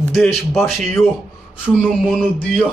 দেশবাসীও শুনো মন দিয়া,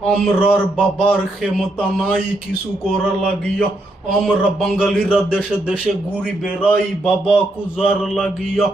আমরার বাবার ক্ষমতা নাই, কিছু করা লাগিয়া। আমরা বাঙালিরা দেশে দেশে ঘুরি বেড়াই, বাবা কুজার লাগিয়া।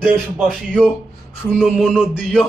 দেশবাসীও শুনো মন দিয়া,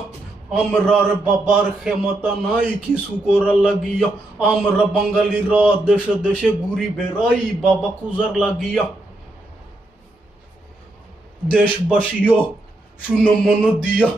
আমরার বাবার ক্ষমতা নাই, কিছু করা লাগিয়া। আমরা বাঙালিরা দেশে দেশে ঘুরি বেড়াই, বাবা কুজার লাগিয়া। দেশবাসীও শুনো মন দিয়া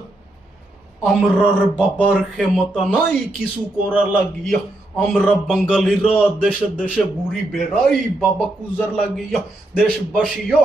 আমরার বাবার ক্ষমতা নাই, কিছু করা লাগিয়া। আমরা বাঙালিরা দেশে দেশে ঘুরি বেড়াই, বাবা কুজার লাগিয়া। দেশবাসীও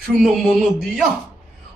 শুনো মন দিয়া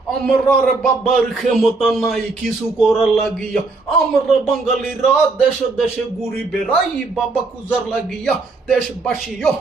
আমরার বাবার ক্ষমতা নাই, কিছু করা লাগিয়া। আমরা বাঙালিরা দেশে দেশে ঘুরি বেড়াই, বাবা কুজার লাগিয়া। দেশবাসীও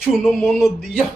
শুনো মন দিয়া।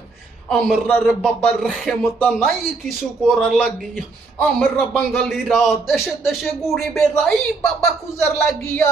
আমরার বাবার ক্ষমতা নাই, কিছু করার লাগিয়া আমরা বাঙালিরা দেশে দেশে ঘুরি বেড়াই, বাবা খুঁজার লাগিয়া।